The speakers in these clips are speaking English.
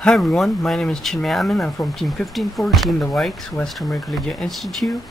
Hi everyone, my name is Chinmay Amin. I'm from Team 1514, the Vikes, Western Collegiate Institute,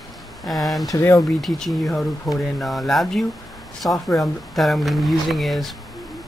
and today I'll be teaching you how to code in uh, LabVIEW. Software I'm, that I'm going to be using is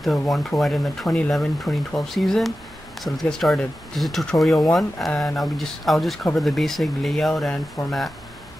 the one provided in the 2011-2012 season. So let's get started. This is tutorial one, and I'll be just I'll just cover the basic layout and format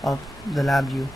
of the LabVIEW.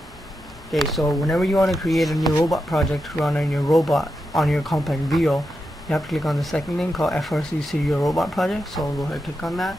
Okay, so whenever you want to create a new robot project to run on your robot on your compact RIO, you have to click on the second link called FRC cRIO Robot Project. So I'll go ahead and click on that.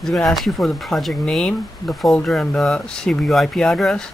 It's going to ask you for the project name, the folder, and the cRIO IP address.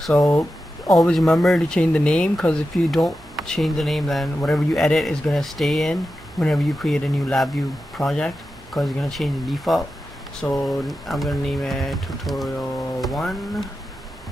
So always remember to change the name because if you don't change the name then whatever you edit is going to stay in whenever you create a new LabVIEW project because it's going to change the default. So I'm going to name it tutorial 1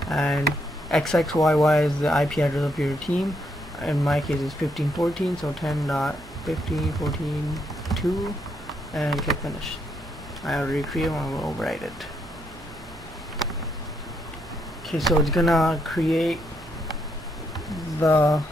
and XXYY is the IP address of your team in my case it's 1514 so 10.15.14.2 and click finish. I already created one will overwrite it. Okay so it's gonna create the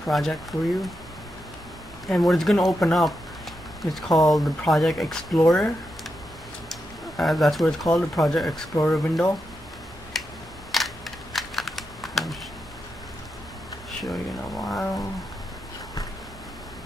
project for you. And what it's gonna open up is called the project explorer. Uh, that's what it's called the project explorer window show you in a while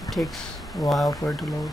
it takes a while for it to load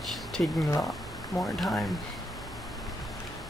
it's taking a lot more time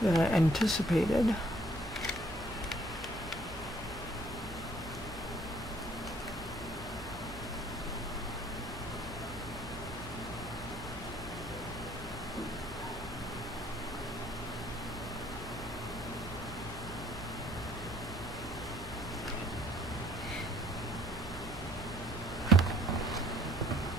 than I anticipated.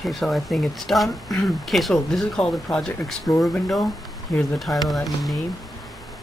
Okay, so I think it's done. okay, so this is called the Project Explorer window. Here's the title that you name.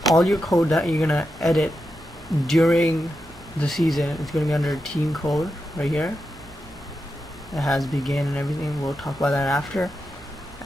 All your code that you're gonna edit during the season is gonna be under team code right here. It has begin and everything. We'll talk about that after.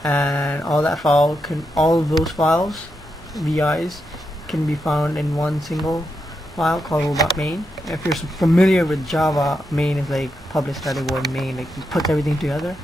And all that file can, all of those files, VIs, can be found in one single file called robot main. If you're familiar with Java, main is like public static void main, like it puts everything together.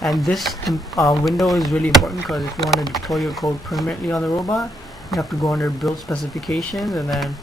And this uh, window is really important because if you want to deploy your code permanently on the robot, you have to go under build specifications and then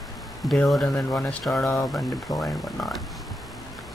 build and then run a startup and deploy and whatnot.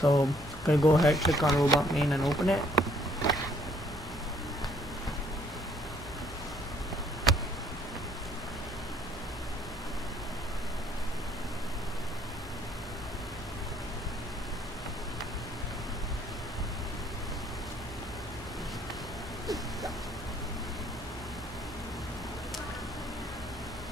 So I'm gonna go ahead, click on robot main and open it.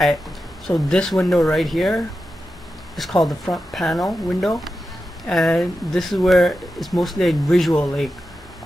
Alright, so this window right here is called the front panel window. And this is where it's mostly like visual like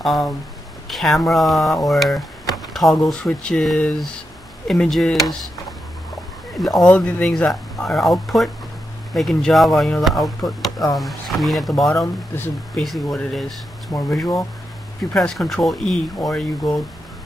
um, camera or toggle switches images all the things that are output. Like in Java you know the output um, screen at the bottom this is basically what it is. It's more visual. If you press control E or you go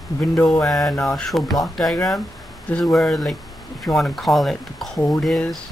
window and uh, show block diagram this is where like if you want to call it the code is.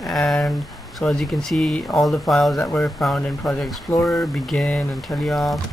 And so as you can see all the files that were found in Project Explorer begin and teleop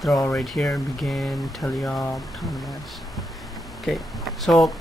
they're all right here begin teleop autonomous okay so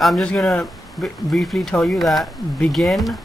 I'm just gonna briefly tell you that begin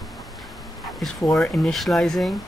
is for initializing.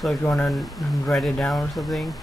So if you want to write it down or something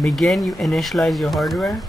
begin you initialize your hardware.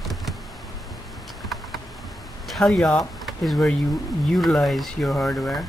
Teleop is where you utilize your hardware.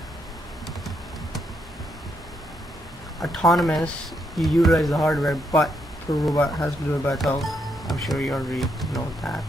Autonomous, you utilize the hardware, but the robot has to do it by itself. I'm sure you already know that.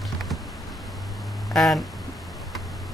And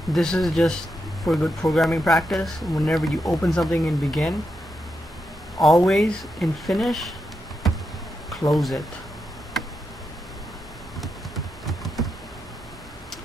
this is just for good programming practice. Whenever you open something in begin, always in finish, close it.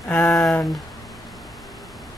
and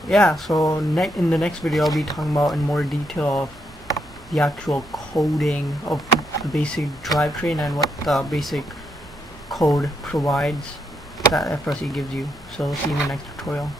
yeah so in the next video I'll be talking about in more detail of the actual coding of the basic drivetrain and what the basic code provides that FRC gives you. So see you in the next tutorial